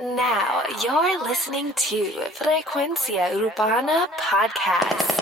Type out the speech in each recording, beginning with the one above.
Now you're listening to Frecuencia Urbana Podcast.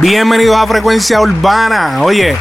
Bienvenidos a Frecuencia Urbana. Oye,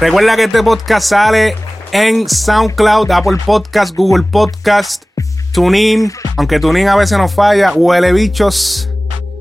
recuerda que este podcast sale en SoundCloud, Apple Podcast, Google Podcast, TuneIn. Aunque TuneIn a veces nos falla, huele bichos.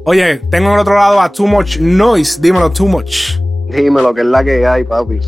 Oye, tengo al otro lado a Too Much Noise. Dímelo, Too Much. Dímelo, que es la que hay, papi.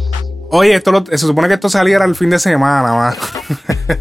Oye, esto lo- se supone que esto saliera el fin de semana, man.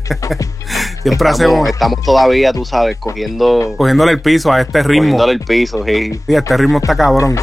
Siempre Estamos, hacemos estamos todavía, tú sabes, cogiendo, cogiéndole el piso a este ritmo. cogiéndole el piso, sí. Sí, este ritmo está cabrón.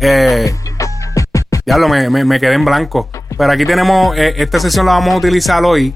Eh, diablo, me, me- me quedé en blanco. Pero aquí tenemos, eh, esta sesión la vamos a utilizar hoy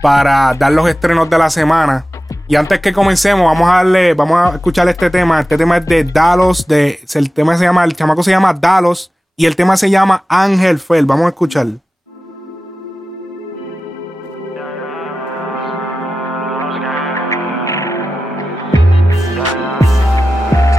para dar los estrenos de la semana. Y antes que comencemos, vamos a darle, vamos a escuchar este tema. Este tema es de Dalos, de, el tema se llama, el chamaco se llama Dalos y el tema se llama Ángel Fel. Vamos a escuchar.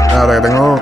Espérate, que tengo.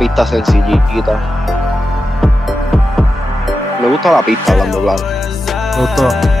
Pista sencillita. Me gusta la pista, hablando claro.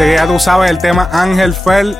Que ya tú sabes el tema Ángel Fel.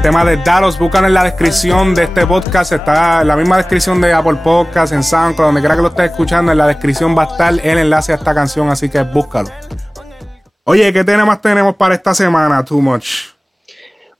Tema de Dalos, buscan en la descripción de este podcast. Está en la misma descripción de Apple Podcast, en SoundCloud, donde quiera que lo estés escuchando. En la descripción va a estar el enlace a esta canción, así que búscalo. Oye, ¿qué temas tenemos para esta semana? Too much.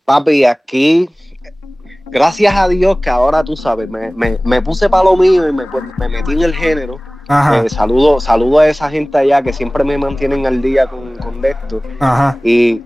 Papi, aquí, gracias a Dios que ahora tú sabes, me, me, me puse para lo mío y me metí en el género. Eh, saludo, saludo a esa gente allá que siempre me mantienen al día con, con esto. ajá. Y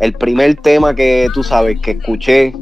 el primer tema que tú sabes que escuché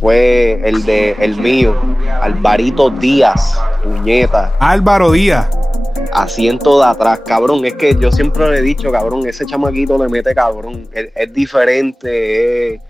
fue el de el mío, Alvarito Díaz, puñeta, Álvaro Díaz. asiento de atrás, cabrón. Es que yo siempre le he dicho, cabrón, ese chamaquito le mete cabrón. Es, es diferente, es,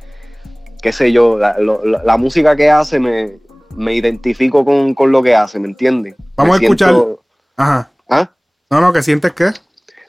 qué sé yo, la, lo- la- la música que hace me, me identifico con, con lo que hace, ¿me entiendes? Vamos Me a escuchar- siento- Ajá. ¿Ah? No, no, ¿qué sientes qué?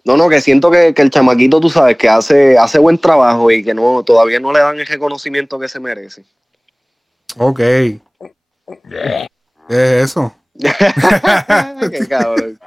No, no, que siento que, que el chamaquito, tú sabes, que hace, hace buen trabajo y que no todavía no le dan el reconocimiento que se merece. Ok. ¿Qué es eso? Qué cabrón.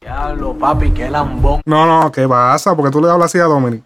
Diablo, papi, qué lambón. No, no, ¿qué pasa? Porque tú le hablas así a Dominic.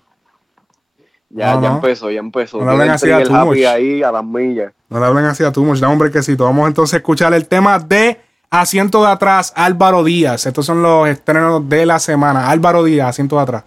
Ya, No, ya no. empezó, ya empezó. No le hablen así a Much. ahí a las millas. No le hablen así a tu much, dame un brequecito. Vamos entonces a escuchar el tema de Asiento de Atrás, Álvaro Díaz. Estos son los estrenos de la semana. Álvaro Díaz, Asiento de Atrás.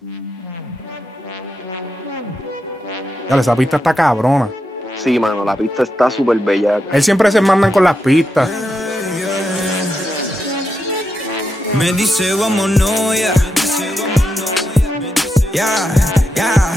Dale, esa pista está cabrona. Sí, mano, la pista está súper bella. Él siempre se mandan con las pistas. Me dice vámonos ya. Ya, ya.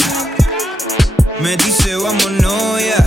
Me dice vámonos ya.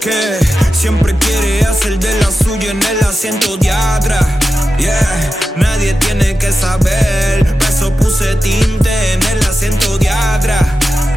Que siempre quiere hacer de la suya en el asiento de atrás. Yeah, nadie tiene que saber. Por eso puse tinte en el asiento de atrás.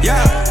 Yeah,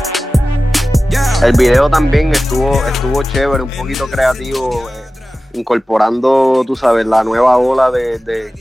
yeah. El video también estuvo, estuvo chévere, un poquito creativo, eh, incorporando, tú sabes, la nueva ola de, de,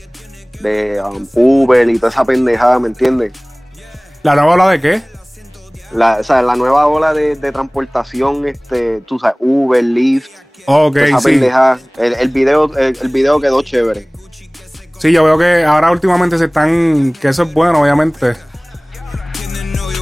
de um, Uber y toda esa pendejada, ¿me entiendes? ¿La nueva ola de qué? La, o sea, la nueva ola de, de transportación, este, tú sabes, Uber, Lyft, Ok, toda esa sí. El, el video, el, el video quedó chévere. Sí, yo veo que ahora últimamente se están, que eso es bueno, obviamente.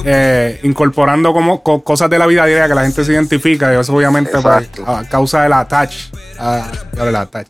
eh, incorporando como co- cosas de la vida diaria que la gente se identifica y eso obviamente pues, Exacto. a causa del attach ya el attach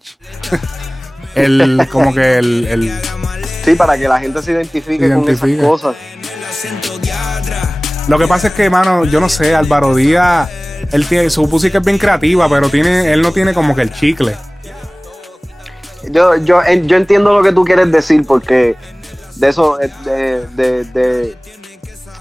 el como que el, el- Sí, para que la gente se identifique, Se con identifique. esas cosas. Lo que pasa es que mano yo no sé Álvaro Díaz Él tiene, su música es bien creativa, pero tiene, él no tiene como que el chicle. Yo, yo, yo entiendo lo que tú quieres decir porque de eso, eh, de, de, de-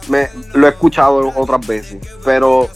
me, lo he escuchado otras veces, pero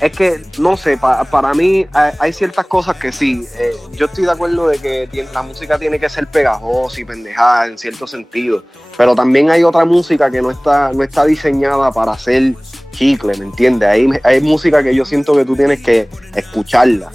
es que, no sé, pa- para mí hay, ciertas cosas que sí, eh, yo estoy de acuerdo de que la música tiene que ser pegajosa y pendejada en cierto sentido, pero también hay otra música que no está, no está diseñada para hacer chicle, ¿me entiendes? Hay, hay música que yo siento que tú tienes que escucharla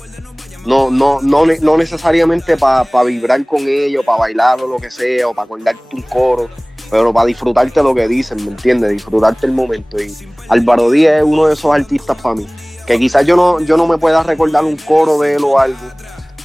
no, no, no, no necesariamente para vibrar con ellos, para bailar o lo que sea, o para acordarte un coro, pero para disfrutarte lo que dicen, ¿me entiendes? Disfrutarte el momento. Y Álvaro Díaz es uno de esos artistas para mí, que quizás yo no, yo no me pueda recordar un coro de él o algo,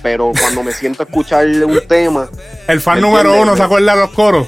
pero cuando me siento a escuchar un tema, El fan ¿Me número uno se acuerda de los coros.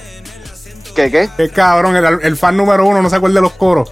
¿qué qué? Qué cabrón, el, el fan número uno no se acuerda de los coros.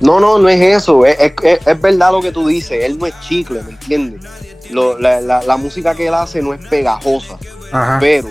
No, no, no es eso. Es, es- es- verdad lo que tú dices. Él no es chicle, ¿me entiendes? Lo- la, la- la música que él hace no es pegajosa. Ajá. Pero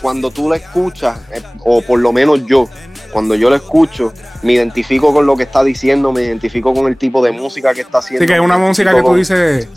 cuando tú la escuchas, eh, o por lo menos yo, cuando yo la escucho, me identifico con lo que está diciendo, me identifico con el tipo de música que está haciendo. Así que es una música que tú dices.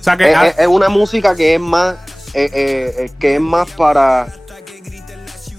O sea que. Es, una música que es más, eh, eh, eh, que es más para,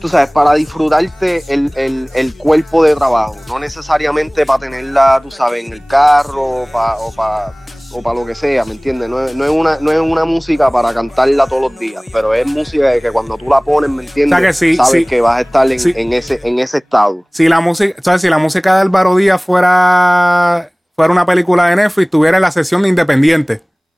tú sabes, para disfrutarte el, el- el cuerpo de trabajo, no necesariamente para tenerla, tú sabes, en el carro o para o pa- o pa lo que sea, ¿me entiendes? No es, no, es una, no es una música para cantarla todos los días, pero es música de que cuando tú la pones, ¿me entiendes? O sea que sí, sabes sí. que vas a estar en, Sí. en ese, en ese estado. si la música, ¿sabes? Si la música de Álvaro Díaz fuera, fuera una película de Netflix, tuviera la sesión de Independiente.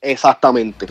Exactamente.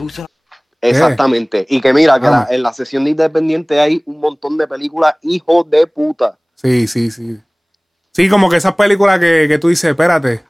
Exactamente. Y que mira, que la- en la sesión de Independiente hay un montón de películas, hijos de puta. Sí, sí, sí. Sí, como que esas películas que, que tú dices, espérate.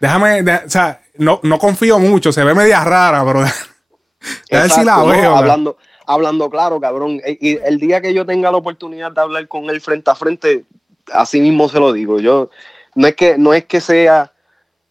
Déjame, de- o sea, no, no confío mucho, se ve media rara, pero a ver si la veo. hablando, hablando claro, cabrón. E- Y el día que yo tenga la oportunidad de hablar con él frente a frente, así mismo se lo digo. Yo no es que no es que sea,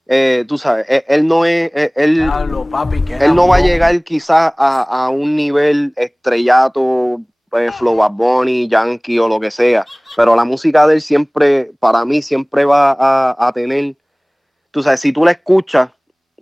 eh, tú sabes, él, él no es, él, papi, él no va a llegar quizás a, a un nivel estrellato, eh, Flow Bad Bunny, Yankee o lo que sea. Pero la música de él siempre, para mí, siempre va a, a tener, tú sabes, si tú la escuchas,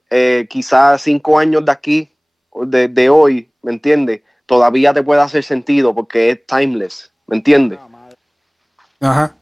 eh, quizás cinco años de aquí, de, de hoy, ¿me entiendes? Todavía te puede hacer sentido porque es timeless, ¿me entiendes? Ajá.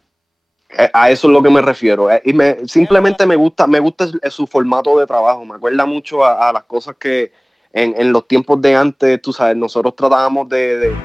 Eh, A eso es lo que me refiero. Eh, Y me, simplemente me gusta, me gusta su- formato de trabajo. Me acuerda mucho a, a las cosas que en, en los tiempos de antes, tú sabes, nosotros tratábamos de, de-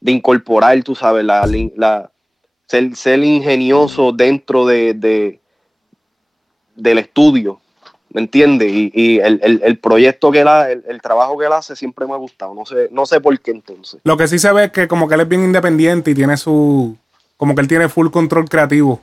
de incorporar, tú sabes, la, la- ser, ser ingenioso dentro de, de- del estudio. ¿Me entiendes? Y, y el, el- el proyecto que él ha- el, el trabajo que él hace siempre me ha gustado. No sé, no sé por qué entonces. Lo que sí se ve es que como que él es bien independiente y tiene su... Como que él tiene full control creativo.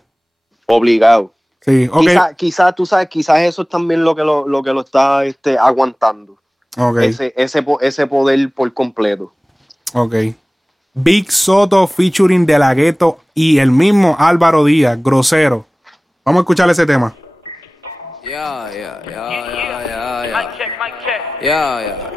Obligado. Sí, ok. Quizás, quizá, tú sabes, quizás eso es también lo que lo, lo que lo está este, aguantando. ok, ese, ese, ese poder por completo. ok. Big Soto featuring De La Ghetto y el mismo Álvaro Díaz, grosero. Vamos a escuchar ese tema. Yeah, yeah, yeah, yeah, yeah, Mic yeah. check, mic check. Yeah, yeah.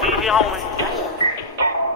Easy, homie.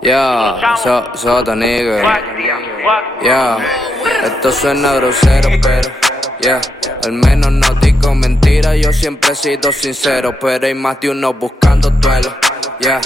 Yeah, so, sota nigga. What? What? Yeah, esto suena grosero, pero yeah, al menos no digo mentira. Yo siempre he sido sincero, pero hay más de uno buscando duelo. Yeah,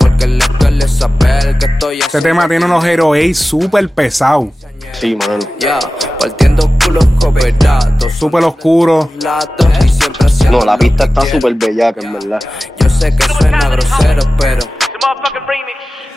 porque le duele saber que estoy Este tema tiene unos Hero 8 súper pesados, Sí, mano. Yeah, partiendo culos cooperados. súper haciendo No, la pista está súper bellaca, en verdad. Yo sé que suena grosero, pero.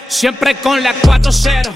Siempre con la 4-0.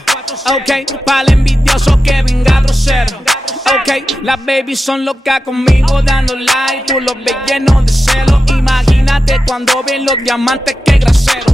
Ok, para el envidioso que venga grosero. Ok, las babies son locas conmigo dando like. Tú los ves llenos de celo. Imagínate cuando ven los diamantes que grasero.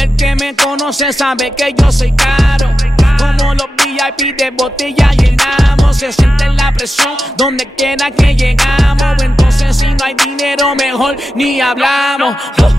El que me conoce sabe que yo soy caro. Como los VIP de botella llenamos. Se siente la presión donde quiera que llegamos. Entonces, si no hay dinero, mejor ni hablamos.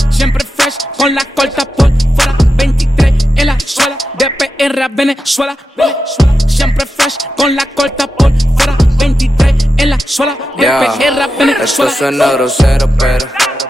Siempre fresh con las cortas por fuera. 23 en la suela de PR Venezuela. Venezuela. Siempre fresh con las cortas por fuera. 23 en la suela de Yeah, PR esto Venezuela. suena grosero, pero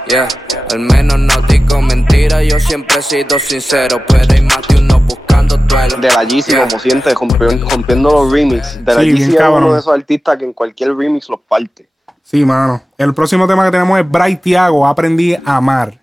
yeah, al menos no digo mentira. Yo siempre he sido sincero, pero hay más de uno buscando duelo. De la Yeezy, Yeah. como siente, rompiendo, rompiendo los remix. De la Sí, Yeezy es uno de esos artistas que en cualquier remix los parte. Sí, mano. El próximo tema que tenemos es Bright Tiago, Aprendí a amar.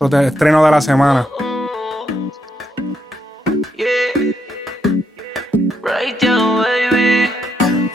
Esto es estreno de la semana.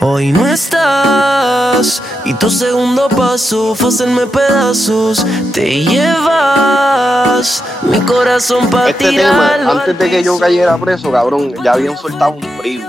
Hoy no estás y tu segundo paso fue hacerme pedazos. Te llevas mi corazón para Este tema, antes de que yo cayera preso, cabrón, ya habían soltado un preview.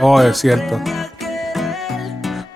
Oh, es cierto.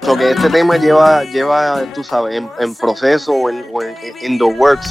So que este tema lleva, lleva tú sabes, en, en proceso o en, en, en the works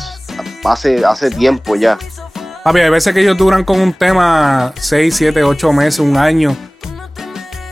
hace, hace tiempo ya. Papi, hay veces que ellos duran con un tema 6, 7, 8 meses, un año.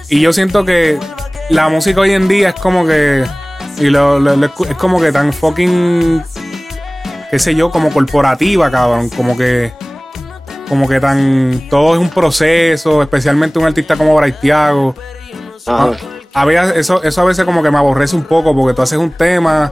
Y yo siento que la música hoy en día es como que. Y lo, lo- es como que tan fucking. qué sé yo, como corporativa, cabrón. Como que. Como que tan. Todo es un proceso, especialmente un artista como Bryce Thiago. Ajá. A veces, eso, eso a veces como que me aborrece un poco porque tú haces un tema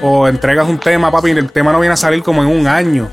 o entregas un tema, papi, y el tema no viene a salir como en un año.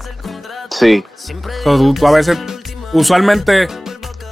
Sí. So, tú, tú a veces, usualmente,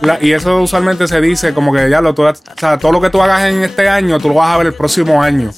la- y eso usualmente se dice como que ya lo, tú, o sea, todo lo que tú hagas en este año, tú lo vas a ver el próximo año.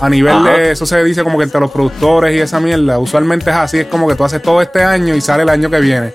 A nivel Ajá. de eso se dice como que entre los productores y esa mierda, usualmente es así, es como que tú haces todo este año y sale el año que viene.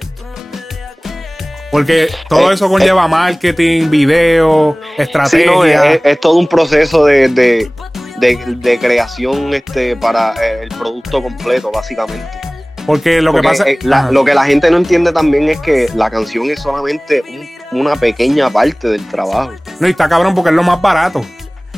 Porque todo Eh, eso conlleva marketing, video, Sí, estrategia. no, es, es todo un proceso de, de, de- de creación este, para eh, el producto completo, básicamente. Porque lo que pasa eh, la- lo que la gente no entiende también es que la canción es solamente un- una pequeña parte del trabajo. No, y está cabrón porque es lo más barato.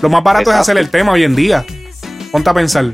Lo más barato es hacer el tema hoy en día. Ponte a pensar.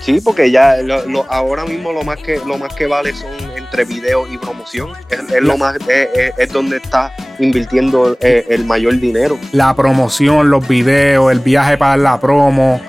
Sí, porque ya lo- lo- ahora mismo lo más que lo más que vale son entre video y promoción. Es, es lo más es, es- es donde está invirtiendo eh, el mayor dinero. la promoción, los videos, el viaje para la promo,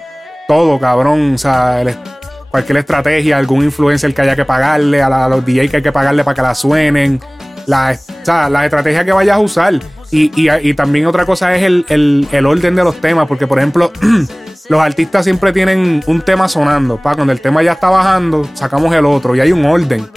todo, cabrón. O sea, el- cualquier estrategia, algún influencer que haya que pagarle, a, la- a los DJ que hay que pagarle para que la suenen, la, o sea, las estrategias que vayas a usar. Y, y- y también otra cosa es el, el- el orden de los temas, porque por ejemplo, los artistas siempre tienen un tema sonando. Pa, cuando el tema ya está bajando, sacamos el otro y hay un orden.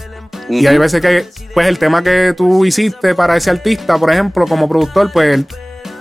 Y hay veces que, pues, el tema que tú hiciste para ese artista, por ejemplo, como productor, pues,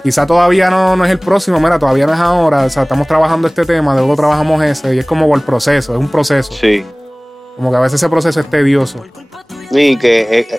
quizá todavía no, no es el próximo, mira, todavía no es ahora. O sea, estamos trabajando este tema, luego trabajamos ese, y es como el proceso, es un proceso. Sí. Como que a veces ese proceso es tedioso. Y que eh, eh,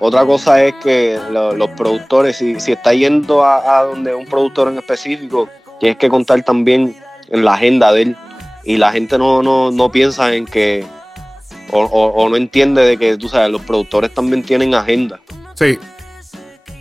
otra cosa es que lo- los productores, si, si está yendo a, a donde un productor en específico, tienes que contar también en la agenda de él. Y la gente no, no, no piensa en que, o, o- o no entiende de que, tú sabes, los productores también tienen agenda. Sí,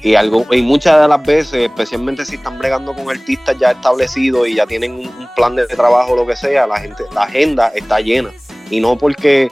Y, algo, y muchas de las veces, especialmente si están bregando con artistas ya establecidos y ya tienen un, un plan de trabajo o lo que sea, la gente, la agenda está llena. Y no porque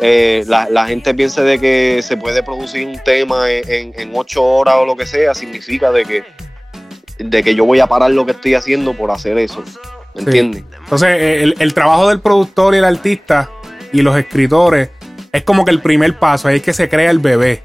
eh, la, la gente piense de que se puede producir un tema en, en- en ocho horas o lo que sea, significa de que, de que yo voy a parar lo que estoy haciendo por hacer eso. ¿Me Sí. entiendes? Entonces, eh, el, el trabajo del productor y el artista y los escritores es como que el primer paso, ahí es que se crea el bebé.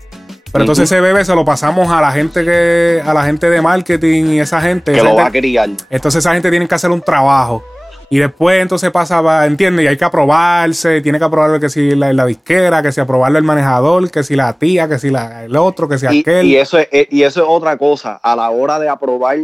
Pero entonces ese bebé se lo pasamos a la gente que, a la gente de marketing y esa gente. Que Esa lo va a gente- criar. entonces esa gente tiene que hacer un trabajo. Y después entonces pasa, ¿entiendes? Y hay que aprobarse, tiene que aprobarlo que si la, la disquera, que si aprobarlo el manejador, que si la tía, que si la, el otro, que si Y, aquel. y eso es, eh, y eso es otra cosa. A la hora de aprobar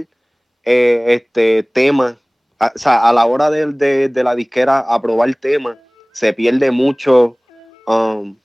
eh, este tema, a, o sea, a la hora de, de- de la disquera aprobar tema, se pierde mucho, um,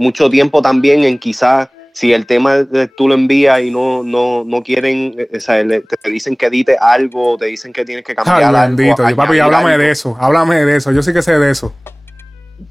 mucho tiempo también en quizás si el tema tú lo envías y no, no, no quieren, eh, o sea, te dicen que edite algo, te dicen que tienes que cambiar Ay, algo. bendito. Yo, papi, háblame algo. de eso. Háblame de eso. Yo sí que sé de eso.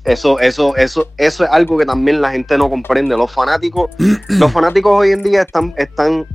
Eso, eso, eso, eso es algo que también la gente no comprende. Los fanáticos, los fanáticos hoy en día están, están,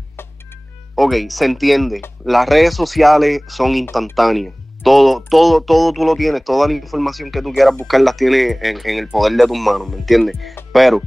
ok, se entiende. Las redes sociales son instantáneas. Todo, todo, todo tú lo tienes, toda la información que tú quieras buscar las tienes en, en el poder de tus manos, ¿me entiendes? Pero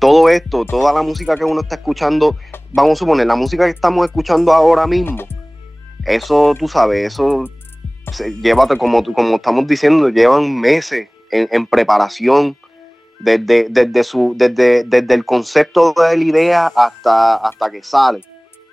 todo esto, toda la música que uno está escuchando, vamos a suponer, la música que estamos escuchando ahora mismo, eso tú sabes, eso llévate, como, como estamos diciendo, llevan meses en, en preparación, desde, desde, su, desde, desde el concepto de la idea hasta, hasta que sale,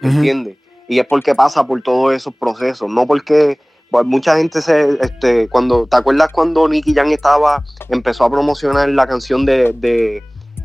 Ujú. ¿entiendes? Y es porque pasa por todos esos procesos, no porque pues, mucha gente se, este, cuando, ¿te acuerdas cuando Nicky Jam estaba, empezó a promocionar la canción de, de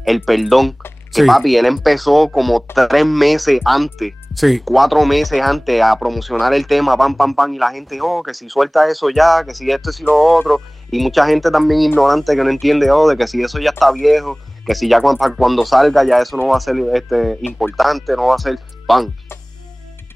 El Perdón? Que Sí. papi, él empezó como tres meses antes Sí. cuatro meses antes a promocionar el tema, pam, pam, pam, y la gente, oh, que si suelta eso ya, que si esto y si lo otro, y mucha gente también ignorante que no entiende, oh, de que si eso ya está viejo, que si ya cuando, cuando salga ya eso no va a ser este, importante, no va a ser, pam.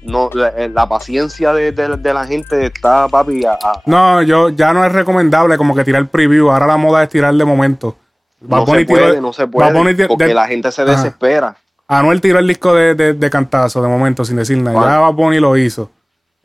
No, la, eh, la paciencia de, de- de la gente está, papi, a, a- No, yo ya no es recomendable como que tirar preview. Ahora la moda es tirar de momento. Bad no se puede, no se puede, Bunny tiró- porque de- la gente se desespera. Anuel tiró el disco de, de, cantazo de momento, sin decir nada. Ya Bad Bunny lo hizo.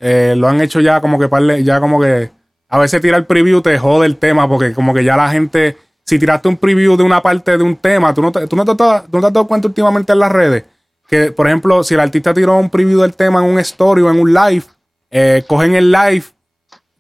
Eh, lo han hecho ya como que parle- ya como que a veces tirar preview te jode el tema porque como que ya la gente, si tiraste un preview de una parte de un tema, tú no te, tú no te, tú no te has dado cuenta últimamente en las redes que, por ejemplo, si el artista tiró un preview del tema en un story o en un live, eh, cogen el live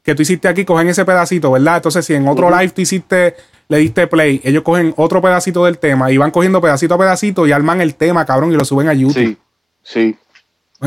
que tú hiciste aquí, cogen ese pedacito, ¿verdad? Entonces, si en otro live tú hiciste, le diste play, ellos cogen otro pedacito del tema y van cogiendo pedacito a pedacito y arman el tema, cabrón, y lo suben a YouTube. Sí, sí.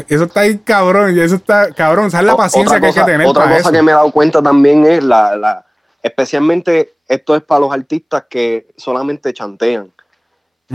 Eso está ahí, cabrón, y eso está, cabrón, ¿sabes la O- paciencia que hay que tener Otra para cosa eso? que me he dado cuenta también es la, la, especialmente esto es para los artistas que solamente chantean,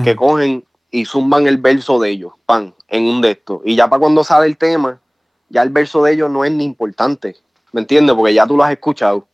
que cogen y zumban el verso de ellos, pan, en un de estos. Y ya para cuando sale el tema, ya el verso de ellos no es ni importante, ¿me entiendes? Porque ya tú lo has escuchado.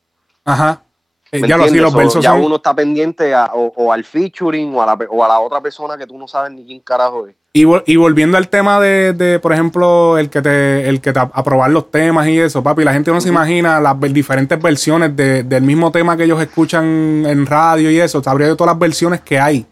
Ajá. Eh, ¿me ya lo sí, los So, versos ya son... uno está pendiente a- o, o al featuring o a, la, o a la otra persona que tú no sabes ni quién carajo es. Y, vol- y volviendo al tema de, de, por ejemplo, el que te, el que te aprobar los temas y eso, papi, la gente no se imagina las diferentes versiones de- del mismo tema que ellos escuchan en radio y eso. Sabría de todas las versiones que hay.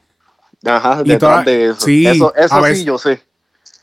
Ajá, Y detrás toda- de eso. sí, eso sí, yo sé.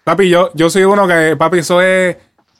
Papi, yo, yo soy uno que, papi, eso es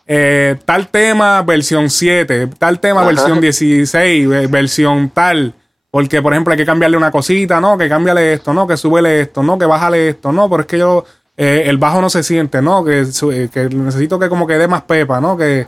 eh, tal tema, versión 7, tal tema, Ajá. versión 16, eh, versión tal. Porque, por ejemplo, hay que cambiarle una cosita, ¿no? Que cámbiale esto, ¿no? Que súbele esto, ¿no? Que bájale esto, ¿no? Pero es que yo, eh, el bajo no se siente, ¿no? Que, eh, que necesito que como que dé más pepa, ¿no? Que,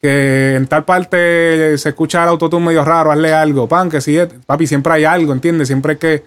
que en tal parte se escucha el autotune medio raro, hazle algo, pan, que sí, papi, siempre hay algo, ¿entiendes? Siempre hay que...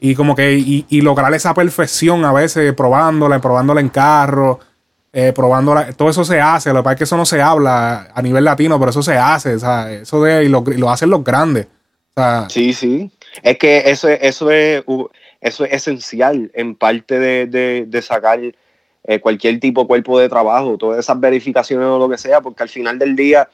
Y como que, y, y lograr esa perfección a veces, probándola, probándola en carro, eh, probándola, todo eso se hace, lo que pasa es que eso no se habla a nivel latino, pero eso se hace, o sea, eso de, y lo, lo hacen los grandes. Sí, sí. Es que eso, es- eso, es, eso es esencial en parte de, de- de sacar eh, cualquier tipo de cuerpo de trabajo, todas esas verificaciones o lo que sea, porque al final del día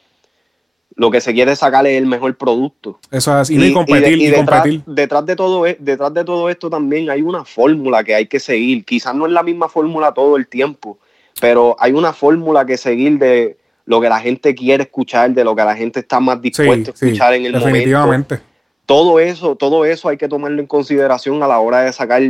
lo que se quiere sacar es el mejor producto. eso es así, y, competir, de- y, detrás, competir. detrás de todo, e- detrás de todo esto también hay una fórmula que hay que seguir. Quizás no es la misma fórmula todo el tiempo, pero hay una fórmula que seguir de lo que la gente quiere escuchar, de lo que la gente está más Sí, dispuesta a sí, escuchar en el momento definitivamente. todo eso, todo eso hay que tomarlo en consideración a la hora de sacar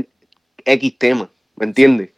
X tema, ¿me entiendes?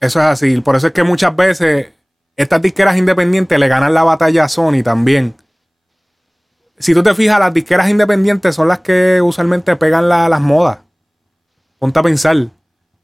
Eso es así. Por eso es que muchas veces estas disqueras independientes le ganan la batalla a Sony también. Si tú te fijas, las disqueras independientes son las que usualmente pegan la- las modas. Ponte a pensar.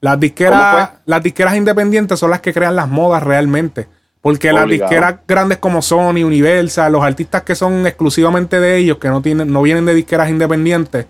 Las ¿Cómo disqueras, las disqueras independientes son las que crean las modas realmente. Porque las disqueras grandes como Sony, Universal, los artistas que son exclusivamente de ellos, que no tienen, no vienen de disqueras independientes,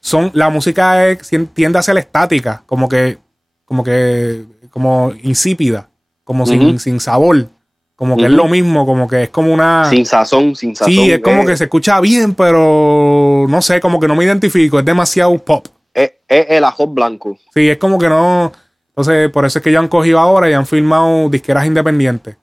son la música es- tiende a ser estática, como que como que como insípida, como sin, sin sabor, como que es lo mismo, como que es como una Sin sazón, sin sazón. Sí, es como eh, que se escucha bien, pero no sé, como que no me identifico, es demasiado pop. Es, es el ajo blanco. Sí, es como que no entonces, por eso es que ya han cogido ahora y han filmado disqueras independientes.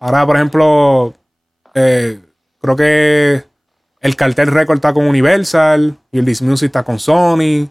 Ahora, por ejemplo, eh, creo que el Cartel Record está con Universal y el This Music está con Sony.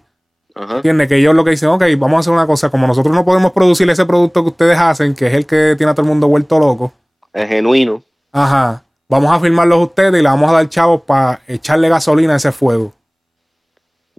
Ajá. ¿Entiendes? Que ellos lo que dicen, ok, vamos a hacer una cosa, como nosotros no podemos producir ese producto que ustedes hacen, que es el que tiene a todo el mundo vuelto loco, Es genuino. ajá, vamos a firmarlos ustedes y le vamos a dar chavos para echarle gasolina a ese fuego.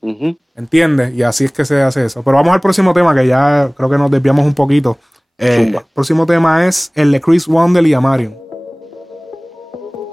Ujú. ¿Entiendes? Y así es que se hace eso. Pero vamos al próximo tema, que ya creo que nos desviamos un poquito. Eh, el próximo tema es el de Chris Wandel y Amarion.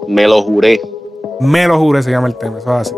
Me lo juré. Me lo juré, se llama el tema, eso es así.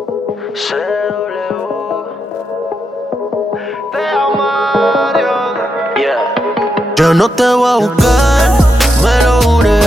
Yo no te voy a buscar, me lo juré.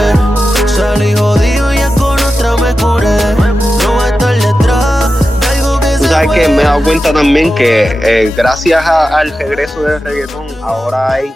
Salí jodido y ya con otra me curé. No voy a estar detrás de algo que Tú se sabes que me he dado cuenta también que eh, gracias a- al regreso del reggaetón, ahora hay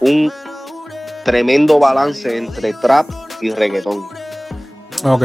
un tremendo balance entre trap y reggaetón. Ok.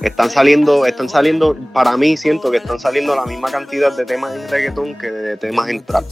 Están saliendo, están saliendo, para mí siento que están saliendo la misma cantidad de temas en reggaetón que de temas en trap.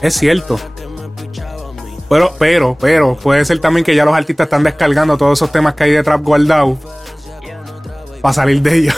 Es cierto. Pero, pero, pero, puede ser también que ya los artistas están descargando todos esos temas que hay de trap guardado para salir de ellos.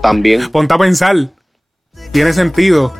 También. Ponte a pensar. Tiene sentido.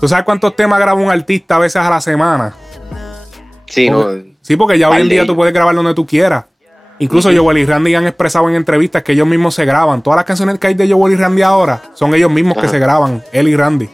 ¿Tú sabes cuántos temas graba un artista a veces a la semana? Sí, no. Porque- sí, porque ya hoy en día tú puedes grabar donde tú quieras. Incluso Joel y Randy han expresado en entrevistas que ellos mismos se graban. Todas las canciones que hay de Joel y Randy ahora son ellos mismos que se graban, él y Randy.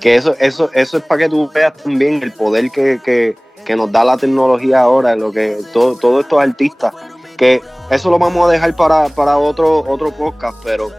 Que eso, eso, eso es para que tú veas también el poder que, que- que nos da la tecnología ahora, lo que todo, todos estos artistas, que eso lo vamos a dejar para, para otro, otro podcast, pero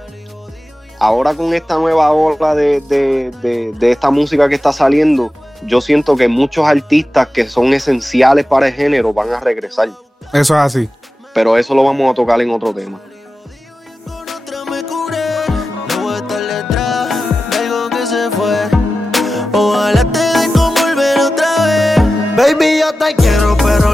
ahora con esta nueva ola de, de- de- de esta música que está saliendo, yo siento que muchos artistas que son esenciales para el género van a regresar. Eso es así. Pero eso lo vamos a tocar en otro tema.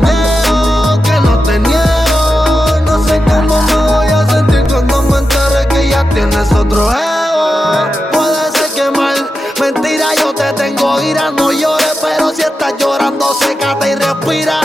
Que no te niego. No sé cómo me voy a sentir cuando me entere que ya tienes otro ego. Puede ser que mal, mentira, yo te tengo ira. No llores, pero si estás llorando, sécate y respira.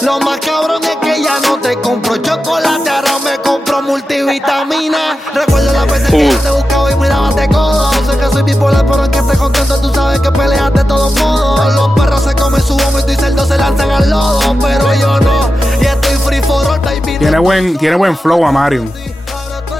Lo más cabrón es que ya no te compro chocolate, ahora me compro multivitamina. Recuerdo las veces que yo te buscaba y mirabas de codo. Sé que soy bipolar, pero en que estés contento, tú sabes que peleas de todos modos. Los perros se comen su vómito y cerdos se lanzan al lodo, pero yo no. Y estoy free for all, baby. Tiene buen, tiene buen flow a Marion.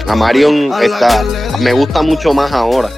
A Marion está, me gusta mucho más ahora.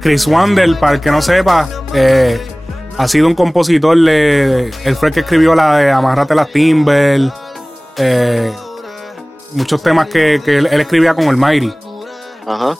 Chris Wander, para el que no sepa, eh, ha sido un compositor de. Él fue el que escribió la de Amarrate las Timber. eh, muchos temas que, que él, él escribía con el Mighty. Ajá.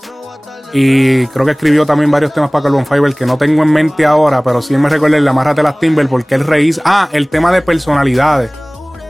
Y creo que escribió también varios temas para Carbon Fiber que no tengo en mente ahora, pero sí me recuerda el de Amarrate las Timber porque él reís. Ah, el tema de personalidades.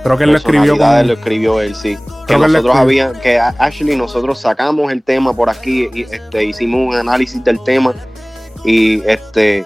Creo que él lo escribió Personalidades con. lo escribió él, sí. Que Creo nosotros había, que Ashley, nosotros sacamos el tema por aquí y este, hicimos un análisis del tema y este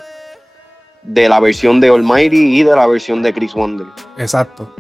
de la versión de Almighty y de la versión de Chris Wonder. Exacto.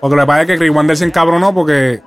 Porque lo que pasa es que Chris Wander se encabronó porque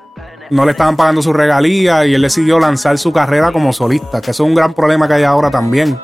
no le estaban pagando su regalía y él decidió lanzar su carrera como solista, que eso es un gran problema que hay ahora también.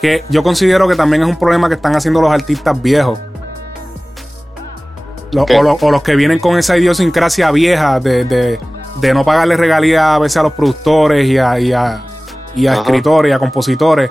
Que yo considero que también es un problema que están haciendo los artistas viejos. O, lo- o los que vienen con esa idiosincrasia vieja de, de- de no pagarle regalía a veces a los productores y a, y a- y a Ajá. escritores y a compositores.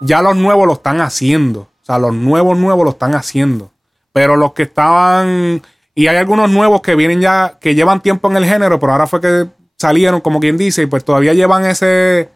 Ya los nuevos lo están haciendo. O sea, los nuevos nuevos lo están haciendo. Pero los que estaban. Y hay algunos nuevos que vienen ya, que llevan tiempo en el género, pero ahora fue que salieron, como quien dice, y pues todavía llevan ese,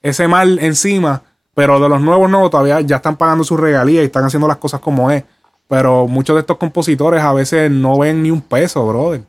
ese mal encima. Pero de los nuevos nuevos todavía ya están pagando sus regalías y están haciendo las cosas como es. Pero muchos de estos compositores a veces no ven ni un peso, brother.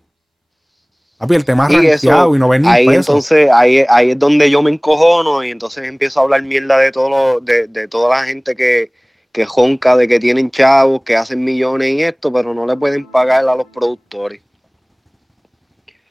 Papi, el tema Y eso, y no ven ni ahí un peso. entonces, ahí, ahí es donde yo me encojono y entonces empiezo a hablar mierda de todo lo- de, de toda la gente que, que jonca de que tienen chavos, que hacen millones y esto, pero no le pueden pagar a los productores.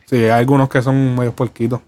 Sí, hay algunos que son medio puerquitos.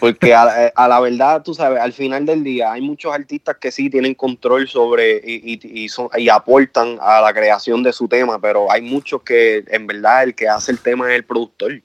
Porque a, a la verdad, tú sabes, al final del día hay muchos artistas que sí tienen control sobre y, y- y son- y aportan a la creación de su tema, pero hay muchos que en verdad el que hace el tema es el productor.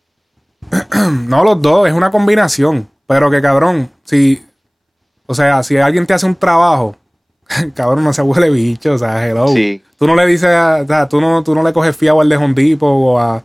No, los dos, es una combinación. Pero que cabrón, si. O sea, si alguien te hace un trabajo, cabrón, no se huele bicho, o sea, hello. Sí. Tú no le dices, a- o sea, tú no, tú no le coges fiado al de Hondipo o a.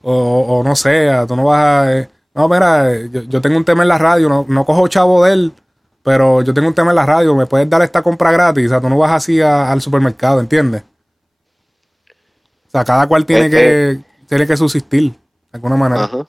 O, o no sé, a- tú no vas a. eh, no, mira, eh, yo, yo tengo un tema en la radio, no, no cojo chavo de él, pero yo tengo un tema en la radio, me puedes dar esta compra gratis. O sea, tú no vas así a- al supermercado, ¿entiendes? O sea, cada cual tiene, Es que, tiene que subsistir de alguna manera. Ajá.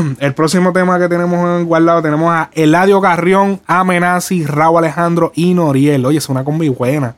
El próximo tema que tenemos guardado tenemos a Eladio Carrión, Amenazi, Raúl Alejandro y Noriel. Oye, es una combi buena.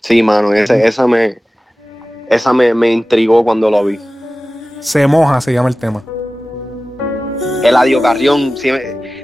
Sí, mano, ese- esa me esa me, me intrigó cuando lo vi. Se moja, se llama el tema. Eladio Carrión, sí,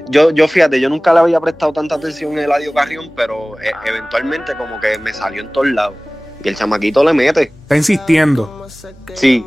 yo, yo fíjate, yo nunca le había prestado tanta atención a Eladio Carrión, pero eh, eventualmente como que me salió en todos lados. Y el chamaquito le mete. Está insistiendo. Sí,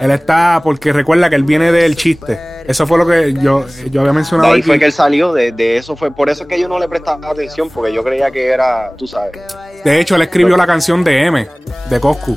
Él está, porque recuerda que él viene del chiste. Eso fue lo que yo, yo había de mencionado. ahí aquí. fue que él salió, de, de eso fue, por eso es que yo no le prestaba atención, porque yo creía que era, tú sabes, De hecho, él escribió la canción de M, de Coscu.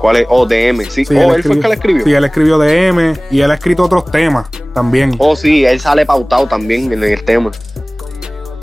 cuál es, oh, DM, sí, Sí, oh, él fue el que la escribió. Sí, él escribió de M y él ha escrito otros temas también. Oh, sí, él sale pautado también en el tema.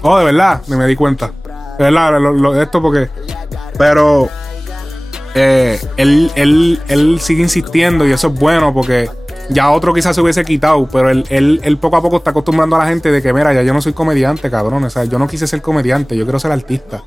Oh, de verdad, ni me di cuenta. De verdad, lo- lo- esto porque. Pero. eh, él, él, él sigue insistiendo y eso es bueno porque ya otro quizás se hubiese quitado, pero él, él, él poco a poco está acostumbrando a la gente de que, mira, ya yo no soy comediante, cabrón. O sea, yo no quise ser comediante, yo quiero ser artista.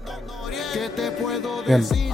¿Entiendes?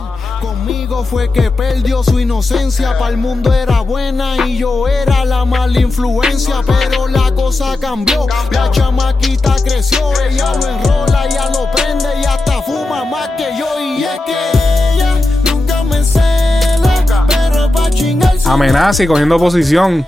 Conmigo fue que perdió su inocencia. Para el mundo era buena y yo era la mala influencia. Pero la cosa cambió. La chamaquita creció. Ella lo enrola, ella lo prende y hasta fuma más que yo. Y es que ella nunca me cela. Pero pa' chingarse. Amenaza y cogiendo posición.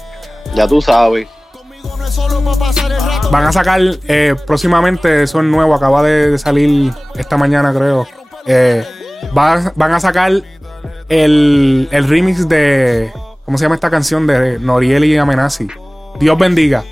Ya tú sabes. Conmigo no es solo pa' pasar el rato. Van a sacar eh, próximamente, eso es nuevo, acaba de, de salir esta mañana, creo. Eh, va- van a sacar el, el remix de. ¿Cómo se llama esta canción? De Noriel y Amenazi. Dios bendiga.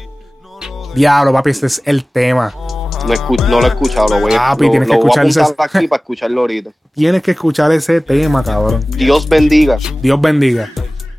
Diablo, papi, este es el tema. No, no lo he escuchado, lo voy a, Papi, lo, tienes que voy escuchar aquí para escucharlo ahorita. Tienes que escuchar ese tema, cabrón. Dios bendiga. Dios bendiga.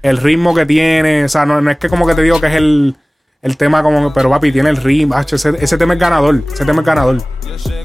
El ritmo que tiene, o sea, no, no es que como que te digo que es el, el tema como, pero papi, tiene el ritmo. Acho, ese, ese tema es ganador, ese tema es ganador.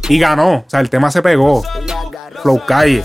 Y ganó, o sea, el tema se pegó. Flow Calle.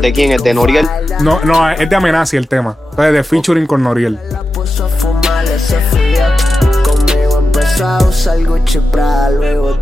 ¿De quién? ¿El de Noriel? No, no, es de Amenazi el tema. Entonces, de featuring con Noriel. Conmigo empezó a usar Gucci Prada, luego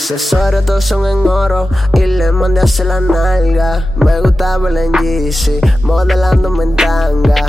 accesorios todos son en oro y le mandé a hacer la nalga. Me gusta verla en Yeezy, modelándome en tanga.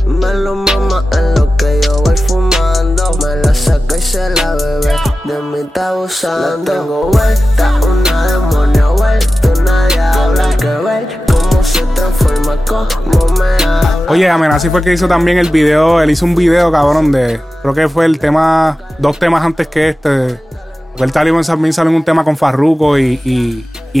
Me lo mama en lo que yo voy fumando. Me la saca y se la bebe, de mí está abusando. La tengo vuelta, una demonia vuelta, una diabla. Que ver cómo se transforma, cómo me habla. Oye, Amenazi fue el que hizo también el video. Él hizo un video, cabrón, de. Creo que fue el tema. Dos temas antes que este. Porque él también también salió en un tema con Farruko y, y, y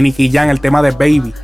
Nicky Jam, el tema de Baby.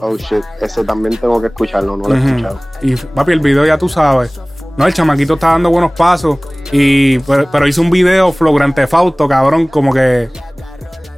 Oh shit, ese también tengo que escucharlo, no lo he escuchado. Y papi, el video ya tú sabes. No, el chamaquito está dando buenos pasos. Y, pero, pero hizo un video flow Grand Theft Auto, cabrón, como que.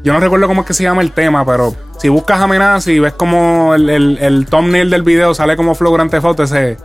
Yo no recuerdo cómo es que se llama el tema, pero si buscas amenaza y ves como el, el, el thumbnail del video sale como flow Grand Theft Auto, ese.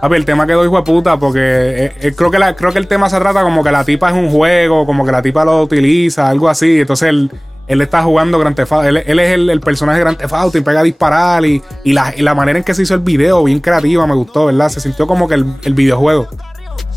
Papi, el tema quedó hijo de puta porque eh, eh, creo, que la, creo que el tema se trata como que la tipa es un juego, como que la tipa lo utiliza, algo así. Entonces él, él está jugando Grand Theft Auto. Él, él es el, el personaje de Grand Theft Auto y pega a disparar. Y, y, la, y la manera en que se hizo el video, bien creativa, me gustó, ¿verdad? Se sintió como que el, el videojuego.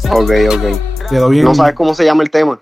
Ok, ok. Quedó bien. ¿No sabes cómo se llama el tema?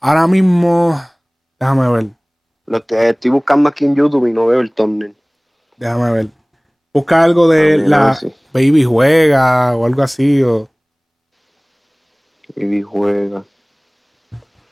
Ahora mismo, déjame ver, Lo estoy, estoy buscando aquí en YouTube y no veo el thumbnail. déjame ver. Busca algo de la sí. Baby Juega o algo así. O, Y juega.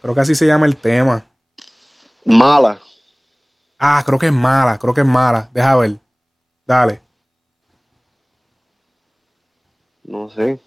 creo que así se llama el tema. Mala. Ah, creo que es mala, creo que es mala. Deja ver. Dale. No sé.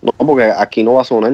No, porque aquí no va a sonar.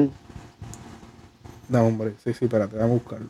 No, hombre. Sí, sí, espérate, déjame buscarlo.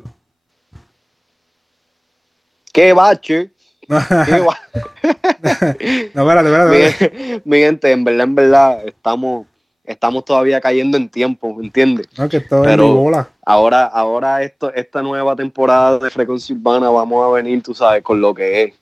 ¡Qué bache! ¡Qué ba- No, espérate, espérate. mi, mi gente, en verdad, en verdad, estamos, estamos todavía cayendo en tiempo, ¿me entiendes? No, que esto es Pero- mi bola. Ahora, ahora esto, esta nueva temporada de Frecuencia Urbana vamos a venir, tú sabes, con lo que es.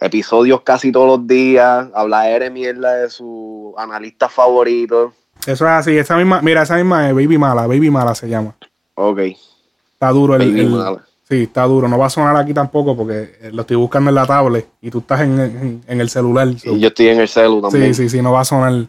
Episodios casi todos los días, hablar de mierda de su analista favorito. Eso es así. Esa misma, mira, esa misma es Baby Mala. Baby Mala se llama. Ok. Está duro el. Baby el- Mala. Sí, está duro. No va a sonar aquí tampoco porque eh, lo estoy buscando en la tablet y tú estás en, en- en el celular. so- Y yo estoy en el celu también. Sí, sí, sí, no va a sonar.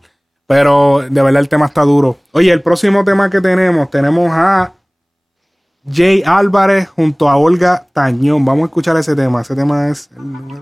Pero de verdad el tema está duro. Oye, el próximo tema que tenemos, tenemos a Jay Álvarez junto a Olga Tañón. Vamos a escuchar ese tema. Ese tema es.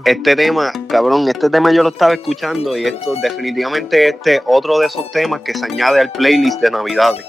Este tema, cabrón, este tema yo lo estaba escuchando y esto definitivamente este otro de esos temas que se añade al playlist de Navidades.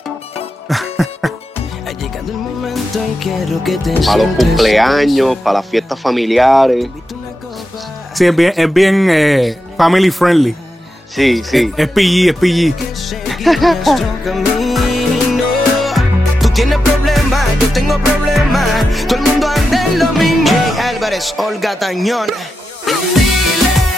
quiero que te para los cumpleaños, para las fiestas familiares. Sí, es bien, es bien eh, family friendly. Sí, sí. Es PG, es PG. nuestro camino. Tú tienes problemas, yo tengo problemas. Todo el mundo anda en lo mismo. Álvarez, Olga Tañón.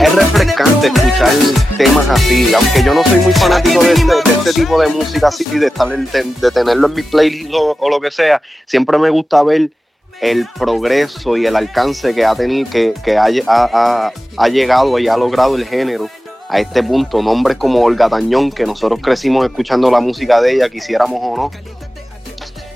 Es refrescante escuchar temas así, aunque yo no soy muy fanático de este, de este tipo de música así, de, estar de, tenerlo en mi playlist o, lo que sea, siempre me gusta ver el progreso y el alcance que ha tenido, que, ha- ha llegado y ha logrado el género a este punto. Nombres como Olga Tañón, que nosotros crecimos escuchando la música de ella, quisiéramos o no.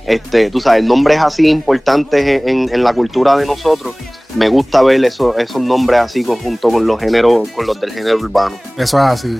Este, tú sabes, nombres así importantes en, en la cultura de nosotros. Me gusta ver esos, esos nombres así junto con los géneros, con los del género urbano. Eso es así.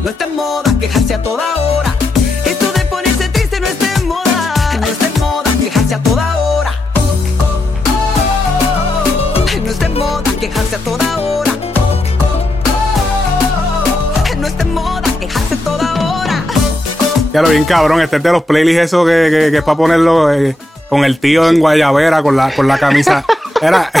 Ya lo bien cabrón, este es de los playlists esos que, que, que es para ponerlo eh, con el tío en Guayabera, con la, con la camisa. Era.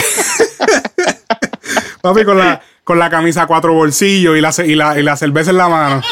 Papi, con la, con la camisa a cuatro bolsillos y la, y la, y la cerveza en la mano.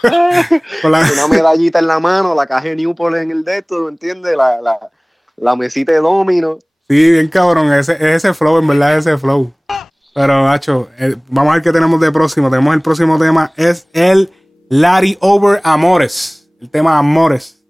Con la- Una medallita en la mano, la caja de Newport en el dedo, ¿me entiendes? La, la, la mesita de domino. Sí, bien cabrón, ese, es ese flow, en verdad, es ese flow. Pero, Nacho, vamos a ver qué tenemos de próximo. Tenemos el próximo tema, es el Larry Over Amores. El tema Amores.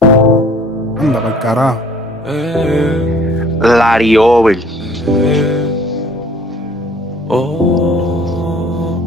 Anda, por carajo. Larry Over.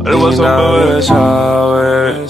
El WhatsApp bebé sabe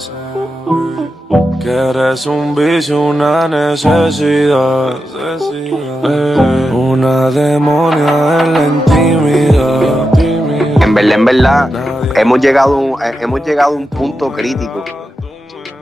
que eres un vicio, una necesidad, Eh, una demonia en la intimidad. En verdad, en verdad, hemos llegado, eh, hemos llegado a un punto crítico.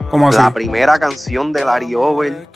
¿Cómo así? La primera canción de Larry Over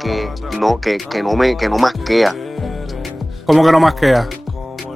que no, que, que no me, que no me asquea. ¿Cómo que no más queda?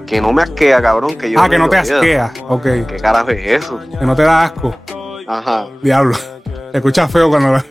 Que no me asquea, cabrón. Que yo Ah, que no te "Mira, asquea. Ok. ¿Qué carajo es eso? Que no te da asco. Ajá. Diablo. Te escuchas feo cuando la-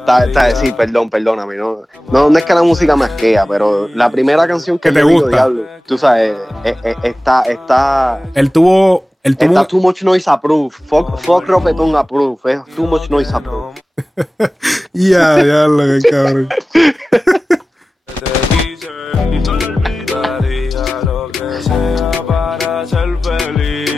Está, está, sí, perdón, perdóname. No, no, no es que la música me asquea, pero la primera canción que te yo digo, gusta. diablo, tú sabes, eh, eh, está, está, Él tuvo. Él tuvo. está too much noise approved. Fuck, fuck Ropetón approved. Es too much noise approved. Ya, ya, lo que cabrón.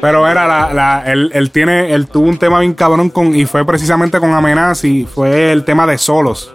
Pero era la, la él, él tiene, él tuvo un tema bien cabrón con, y fue precisamente con Amenazi, fue el tema de solos.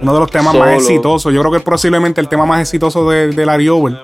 Uno de los temas más Solo. exitosos. Yo creo que es posiblemente el tema más exitoso de, de Larry Over.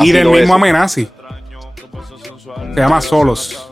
Y del mismo es. Amenazi. Se llama Solos.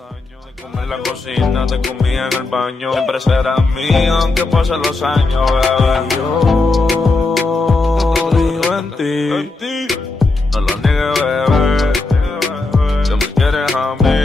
En la cocina te comía en el baño. Siempre será mío, aunque pasen los años, bebé. Yo vivo en ti. No lo niegues, bebé. Que me quieres a mí.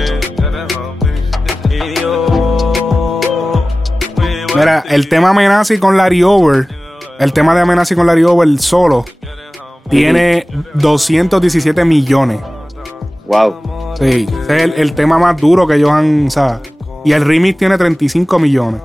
Y yo. vivo en Mira, el tema Amenazi con Larry Over, el tema de Amenazi con Larry Over solo, tiene 217 millones. Wow. Sí, ese es el, el tema más duro que ellos han, o sea, y el remix tiene 35 millones.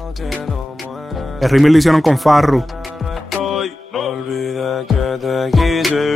El remix lo hicieron con Farru. No olvides que te quise.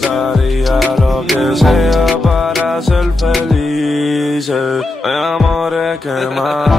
Daría lo que sea para ser felices. Hay amores que matan,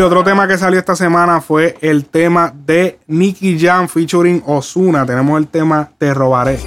Oye, otro tema que salió esta semana fue el tema de Nicky Jam featuring Osuna. Tenemos el tema Te robaré.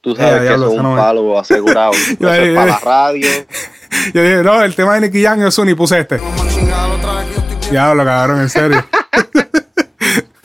Tú sabes Eh, que eso es un no es. palo asegurado. Eso Yo- es para la radio. Yo dije, no, el tema de Nicky Jam y Osuna y puse este. Diablo, cabrón, en serio.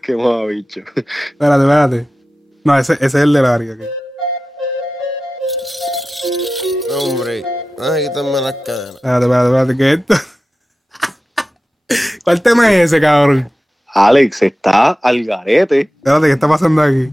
Qué más bicho. Espérate, espérate. No, ese, ese es el de Larry. ok. Hombre, ay, quítame las cadenas. Espérate, espérate, espérate, ¿qué es esto? ¿Cuál tema es ese, cabrón? Alex está al garete. Espérate, ¿qué está pasando aquí?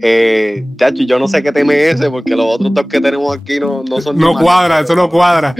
Eh, chacho, yo no sé qué tema es ese porque los otros dos que tenemos aquí no, no son No cuadra, eso no cuadra.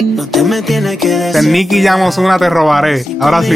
No te me me tienes que De decir. Nicky Llamos una te robaré. Ahora sí.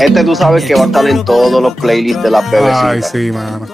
Este tú sabes que va a estar en todos los playlists de las bebecitas. Ay, sí, mano.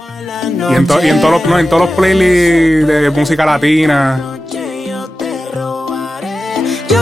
Y en, to- y en todos los, no, en todos los playlists de música latina.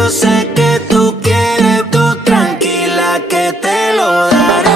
Yo sé que tú quieres, tú tranquila que te lo daré.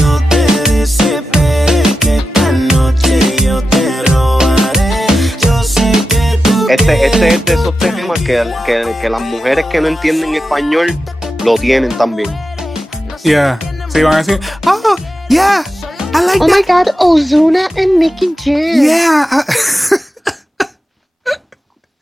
No te desesperes que esta noche yo te robaré. Yo sé que tú Este, este es de esos temas que, que, que las mujeres que no entienden español lo tienen también. Yeah. Sí, van a decir, oh, yeah, I like Oh my god, Ozuna and Nicky Jam. Yeah. Cabrón.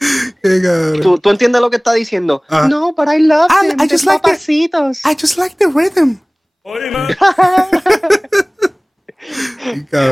¿Tú, tú entiendes lo que está diciendo? Ah. No, but I love I- them. I They're just like the-. I just like the rhythm.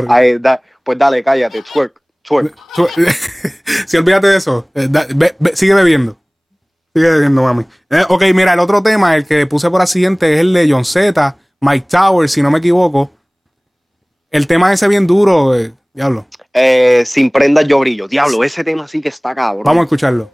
Ay, da- pues dale, cállate, twerk, twerk. Sí, olvídate de eso. Eh, da- sigue bebiendo. Sigue bebiendo, mami. Eh, ok, mira, el otro tema, el que puse por accidente, es el de John Z, Mike Towers, si no me equivoco. El tema ese bien duro, eh, diablo. Eh, sin prendas yo brillo. Diablo, ese tema sí que está cabrón. Vamos a escucharlo.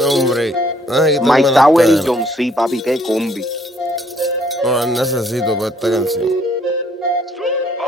Hombre. ay, Mike Tower y. John C, papi, qué combi. No las necesito para esta canción.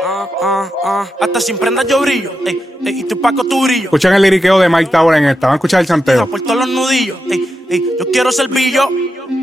Ah, ah, ah. Hasta sin prendas yo brillo. Ey, ey, y tu paco tu brillo. Escuchan el liriqueo de Mike Towers en esta. Van a escuchar el chanteo. Por todos los nudillos. Ey, ey, yo quiero ser billo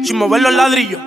sin mover los ladrillos.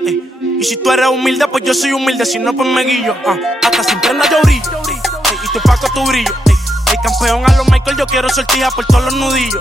Y si tú eres humilde, pues yo soy humilde. Si no, pues me guillo. Ah, hasta sin prendas yo brillo. Ey, y tu paco tu brillo. Ey, campeón a los Michael, yo quiero sortija por todos los nudillos.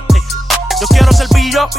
Yo quiero ser billo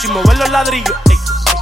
sin mover los ladrillos.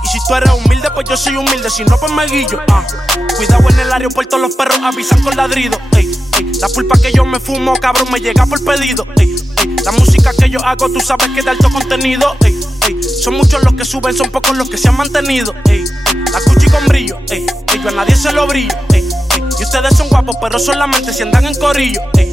Y si tú eres humilde, pues yo soy humilde. Si no, pues me guillo. Ah, cuidado en el aeropuerto, los perros avisan con ladrido. La pulpa que yo me fumo, cabrón, me llega por pedido. La música que yo hago, tú sabes que de alto contenido. Ey, son muchos los que suben, son pocos los que se han mantenido. Ey, la cuchi con brillo. Ey, ey, yo a nadie se lo brillo. Ey, ey, y ustedes son guapos, pero solamente si andan en corillo. Ey,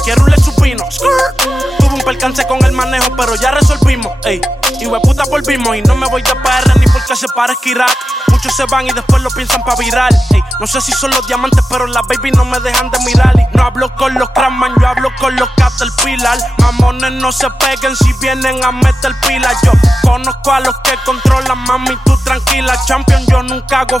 quiero un supino. Skrr. Tuve un percance con el manejo, pero ya resolvimos. Ey, y puta volvimos. Y no me voy de PR ni porque se parezca Irak. Muchos se van y después lo piensan pa' viral. Ey, no sé si son los diamantes, pero las baby no me dejan de mirar. Y no hablo con los Crackman, yo hablo con los Caterpillar. Mamones no se peguen si vienen a meter pila. Yo conozco a los que controlan, mami, tú tranquila. Champion, yo nunca hago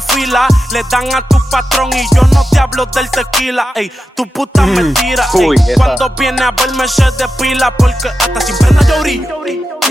fila. Le dan a tu patrón y yo no te hablo del tequila. Ey, tu puta mentira. Ey, Uy, cuando viene a verme se despila porque hasta sin prenda yo brillo.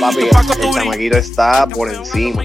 Papi, el chamaquito está por encima.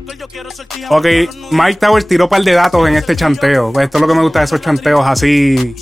Ok, Mike Towers tiró un par de datos en este chanteo. Esto es lo que me gusta de esos chanteos así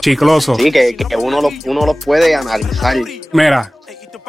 chiclosos. Sí, que, que uno, los, uno los puede analizar. Mira,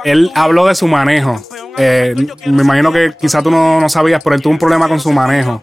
él habló de su manejo. Eh, me imagino que quizá tú no, no sabías, pero él tuvo un problema con su manejo.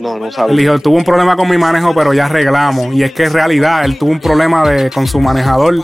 No, no Él sabes. dijo, tuvo un problema con mi manejo, pero ya arreglamos. Y es que en realidad él tuvo un problema de, con su manejador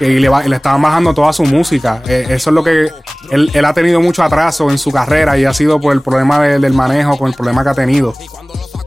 y le, va- le estaban bajando toda su música. Eh, eso es lo que él, él ha tenido mucho atraso en su carrera y ha sido por el problema de- del manejo, con el problema que ha tenido.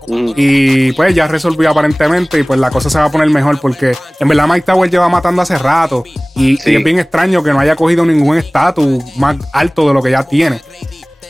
Y pues ya resolvió aparentemente y pues la cosa se va a poner mejor porque en verdad Mike Tower lleva matando hace rato y, y es bien extraño que no haya cogido ningún estatus más alto de lo que ya tiene.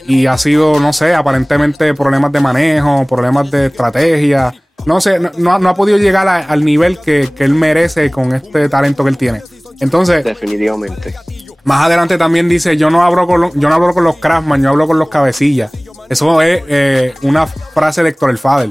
Y ha sido, no sé, aparentemente problemas de manejo, problemas de estrategia. No sé, no, no ha- no ha podido llegar a- al nivel que, que él merece con este talento que él tiene. Entonces, Definitivamente. más adelante también dice, yo no hablo con los, yo no hablo con los Craftman, yo hablo con los cabecillas. Eso es eh, una frase de Héctor el Fader.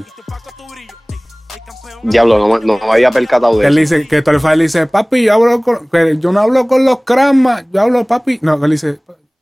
Diablo, no, me- no me había percatado de Él eso. dice, que Héctor el Fader dice, papi, yo hablo con, que yo no hablo con los Craftman, yo hablo, papi, no, él dice,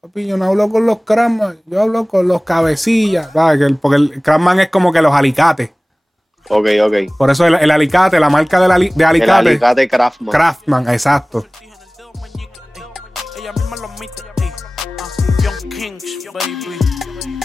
papi, yo no hablo con los Craftman, yo hablo con los cabecillas, porque el Craftman es como que los alicates. Ok, ok. Por eso el, el alicate, la marca del ali- de El alicate. alicate Craftman. Craftman, exacto.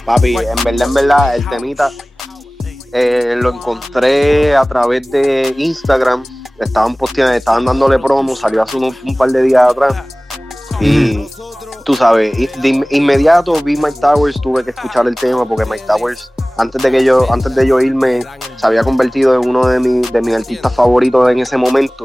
Papi, en verdad, en verdad, el temita eh, lo encontré a través de Instagram. Estaban posteando, estaban dándole promo, salió hace un par de días atrás. Y tú sabes, de inmediato vi Mike Towers, tuve que escuchar el tema porque Mike Towers, antes de que yo, antes de yo irme, se había convertido en uno de, mi- de mis artistas favoritos en ese momento.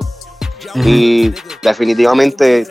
Y definitivamente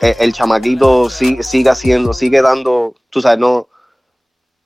eh, el chamaquito sí- sigue haciendo, sigue dando, tú sabes, no,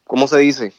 ¿cómo se dice?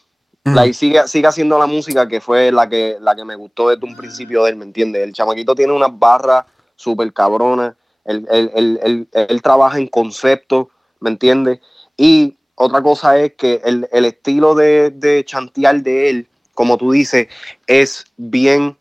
Like, sigue, sigue haciendo la música que fue la que, la que me gustó desde un principio de él, ¿me entiendes? El chamaquito tiene unas barras súper cabronas, él, él- él- él- trabaja en concepto, ¿me entiendes? Y otra cosa es que el, el estilo de, de chantear de él, como tú dices, es bien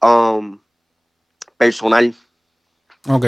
um, personal. Ok.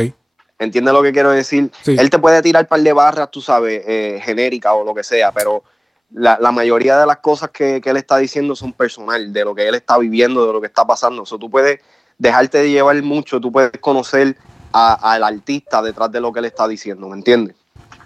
¿Entiendes lo que quiero decir? Sí. Él te puede tirar un par de barras, tú sabes, eh, genéricas o lo que sea, pero la, la mayoría de las cosas que, que él está diciendo son personal, de lo que él está viviendo, de lo que está pasando. O sea, tú puedes dejarte de llevar mucho, tú puedes conocer al artista detrás de lo que él está diciendo, ¿me entiendes?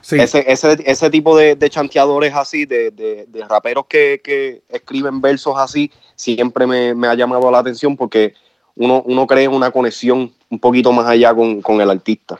Sí. Ese, ese, ese tipo de, de chanteadores así, de, de- de raperos que, que escriben versos así, siempre me, me ha llamado la atención porque uno, uno crea una conexión un poquito más allá con, con el artista.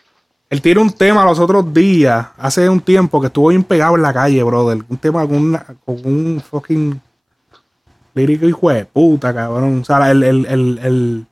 Él tiene un tema los otros días, hace un tiempo, que estuvo bien pegado en la calle, brother. Un tema con, una- con un fucking lírico hijo de puta, cabrón. O sea, el, el, el, el,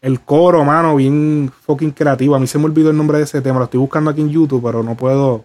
el coro, mano, bien fucking creativo. A mí se me olvidó el nombre de ese tema. Lo estoy buscando aquí en YouTube, pero no puedo.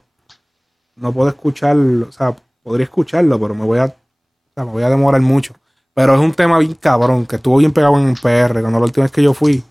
No puedo escucharlo. O sea, podría escucharlo, pero me voy a. O sea, me voy a demorar mucho. Pero es un tema bien cabrón, que estuvo bien pegado en PR. Cuando la última vez que yo fui,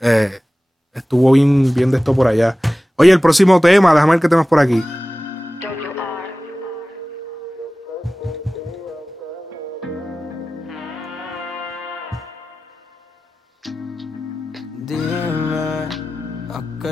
eh, estuvo bien, bien de esto por allá. Oye, el próximo tema, déjame ver qué temas por aquí.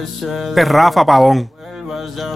Este es Rafa Pavón.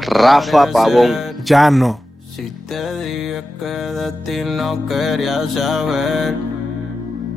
Rafa Pavón. Ya no. Si te dije que de ti no quería saber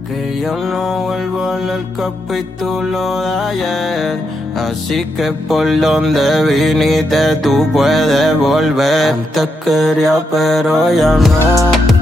Que yo no vuelvo al capítulo de ayer Así que por donde viniste tú puedes volver Antes quería pero ya no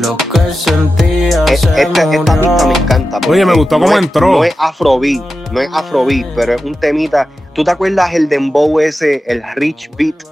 Lo que sentía E- se Este, esta murió pista me encanta. Oye, me gustó cómo es- entró. No es afrobeat, no es afrobeat, pero es un temita. ¿Tú te acuerdas el dembow ese, el rich beat?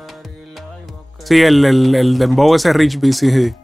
Sí, el, el, el dembow ese Rich B, sí, sí.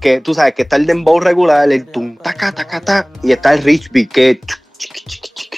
Que tú sabes que está el dembow regular, el tum, taca, taca, ta, y está el rich beat, que es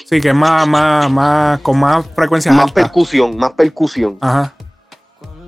Sí, que es más, más, más, con más frecuencia más alta. percusión, más percusión. Ajá.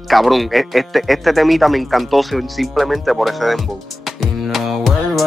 Cabrón, e- este, este temita me encantó sim- simplemente por ese dembow. Y no vuelve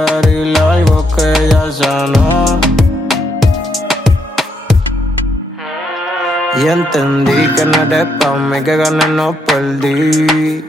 a algo que ya sanó. Y entendí que no eres pa' mí, que gané no perdí.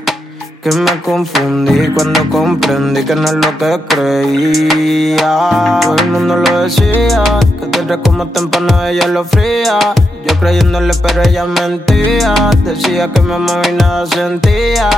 Que me confundí cuando comprendí que no es lo que creía. Todo el mundo lo decía, que te eres como temprano, ella lo fría. Yo creyéndole, pero ella mentía. Decía que me amaba y nada sentía.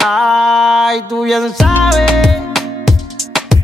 Ay, tú bien sabes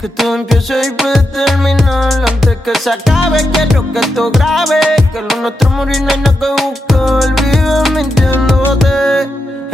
que todo empieza y puede terminar antes que se acabe. Quiero que esto grave, que lo nuestro morir no hay nada que buscar. Vive mintiéndote,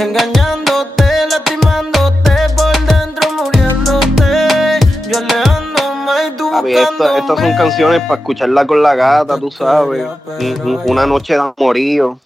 engañándote, lastimándote por dentro, muriéndote. Yo alejándome y tú Papi, esto- estas son canciones para escucharla con la gata, tú sabes. Un- un- una noche de amorío.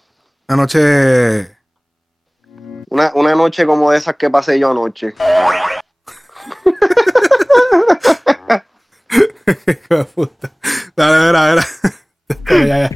Una noche. Una, una noche como de esas que pasé yo anoche. Puta. Dale, era, era. Ya, ya.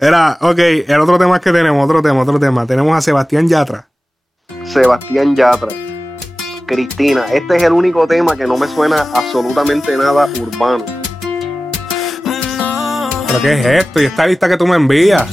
Era, ok, el otro tema que tenemos, otro tema, otro tema. Tenemos a Sebastián Yatra. Sebastián Yatra. Cristina, este es el único tema que no me suena absolutamente nada urbano. ¿Pero qué es esto? Y esta lista que tú me envías.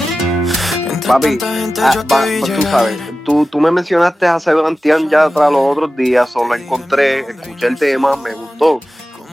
Papi, ah, va- tú sabes, tú, tú me mencionaste a Sebastián Yatra los otros días, solo encontré, escuché el tema, me gustó.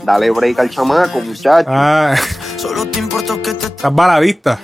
Dale break al chamaco, muchacho. Ah, Solo te importa que te estás baladista.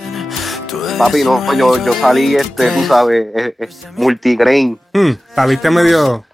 Papi, no, yo, yo salí, este, tú sabes, eh, eh, multigrain. Hmm, saliste medio.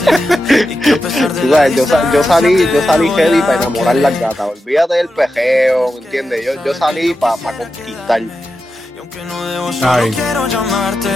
Tú la sabes, yo, sa- yo salí, yo salí heavy para enamorar las gatas. Olvídate del pejeo, ¿me entiendes? Yo, yo salí para conquistar. No debo, Ay. solo quiero llamarte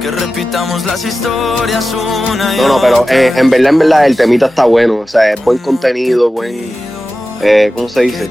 que repitamos las historias una y No, no, pero eh, en verdad, en verdad, el temita está bueno. O sea, es buen contenido, buen. Eh, ¿Cómo se dice?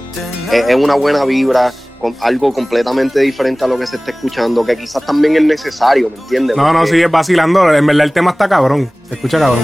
Es, es una buena vibra, con algo completamente diferente a lo que se está escuchando, que quizás también es necesario, ¿me entiendes? No, no, Porque- sigues vacilando. En verdad el tema está cabrón. Se escucha cabrón.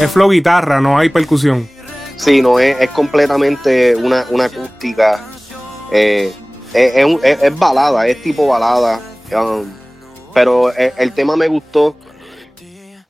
Es flow guitarra, no hay percusión. Sí, no, es, es completamente una, una acústica. eh, es, es es- es balada, es tipo balada. um, pero el, el tema me gustó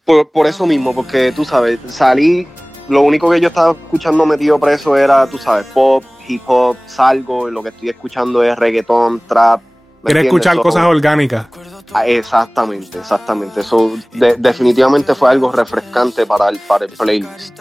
por, por eso mismo, porque tú sabes, salí. Lo único que yo estaba escuchando metido preso era, tú sabes, pop, hip hop, salgo y lo que estoy escuchando es reggaetón, trap. ¿me Quieres entiendes? escuchar So, cosas orgánicas. ah, Exactamente, exactamente. Eso de- definitivamente fue algo refrescante para el, para el playlist.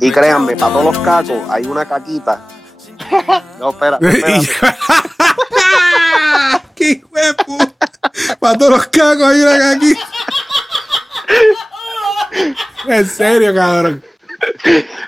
Y créanme, para todos los cacos hay una caquita. No, espera, espérate. ¡Qué! Para todos los cacos hay una aquí. En serio, cabrón.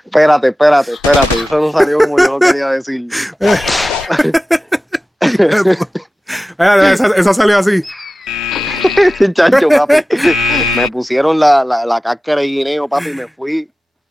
Espérate, espérate, espérate. Eso no salió como yo lo quería decir. Espérate, Esa, esa salió así. Chacho, papi. Me pusieron la, la, la cáscara de guineo, papi, y me fui.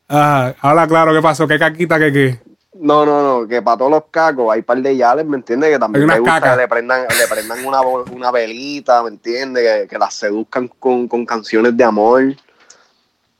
Ah, habla claro, ¿qué pasó? ¿Qué caquita que qué? No, no, no, que para todos los cacos hay par de yales, ¿me entiendes? Que también les gusta que le prendan, le prendan una, una velita, ¿me entiendes? Que, que las seduzcan con, con canciones de amor.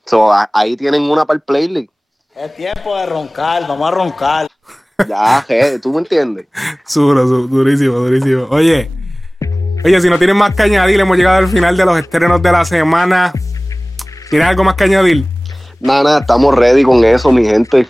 So, a- ahí tienen una para el playlist. Es tiempo de roncar, vamos a roncar. Ya, je, ¿tú me entiendes? Duro, du- durísimo, durísimo. Oye, oye, si no tienen más que añadir, hemos llegado al final de los estrenos de la semana. ¿Tienes algo más que añadir? Nada, nada, estamos ready con eso, mi gente.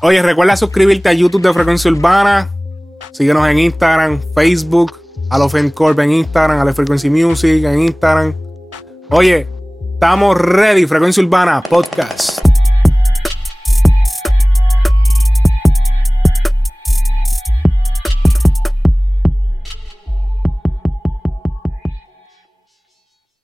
Oye, recuerda suscribirte a YouTube de Frecuencia Urbana. Síguenos en Instagram, Facebook, Corp en Instagram, Ale Frequency Music en Instagram. Oye, estamos ready, Frecuencia Urbana Podcast.